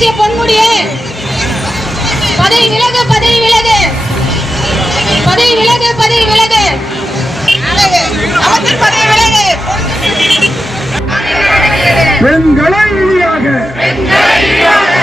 பேசிய பொன்முடியே. பதவி விலக பதவி விலக. பதவி விலக பதவி விலக. அமைச்சர் பதவி விலகு. பெண்களை இழியாக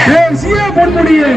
பேசிய பொன்முடியே.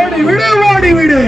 ஓடி விடு ஓடி விடு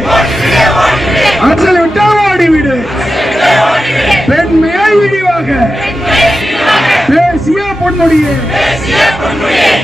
அரசல் விட்டா விடு பெண்மையை இழிவாக. பொன்முடியே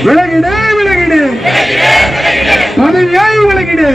விலகிடு விலகிடு. பதவியை விலகிடு.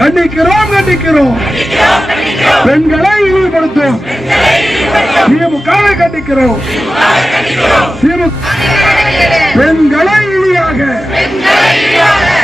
கண்டிக்கிறோம் கண்டிக்கிறோம். பெண்களை இழிவுபடுத்தும் திமுகவை கண்டிக்கிறோம். திமுக பெண்களை இழியாக.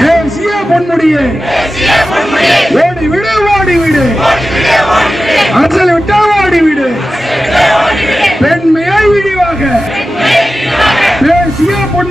தேசிய பொன்முடியே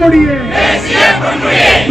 பொன்முடியே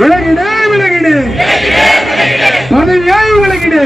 விலகிடு விலகிடு. பதவியாய் விலகிடு.